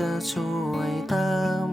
จะช่วยเติม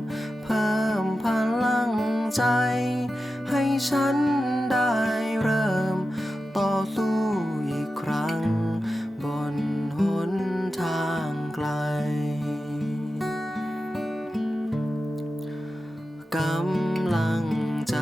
เพิ่มพลังใจ ให้ฉันได้เริ่ม ต่อสู้อีกครั้ง บนหนทางไกลกำลังใจ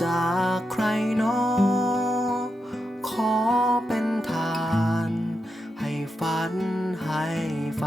จากใครนอขอเป็นทาน ให้ฝันให้ไฟ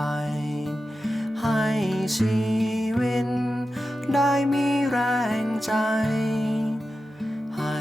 ชีวิต ได้มีแรงใจ ให้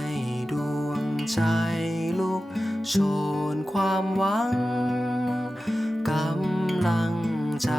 ดวงใจลุกโชนความหวัง กำลังใจ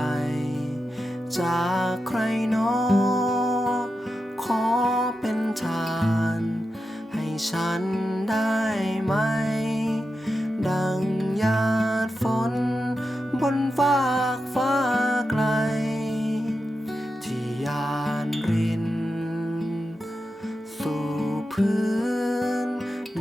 จากใครนอขอเป็นทาน ให้ฉัน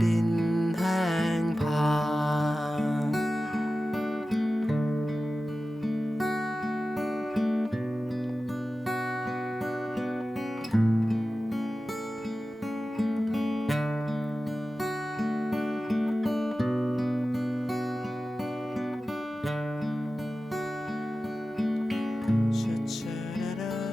ดิน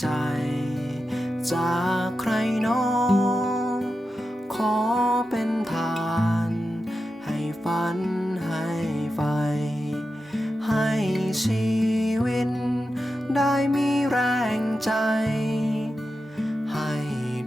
ใจ จากใครนอขอเป็นทาน ให้ฝันให้ไฟ ให้ชีวิต ได้มีแรงใจ ให้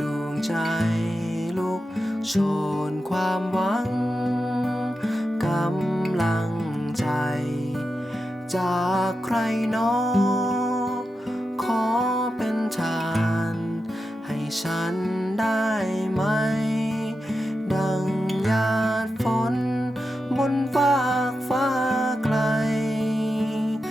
ดวงใจลุกโชนความหวังกำลังใจ จากใครนอขอ ฉันได้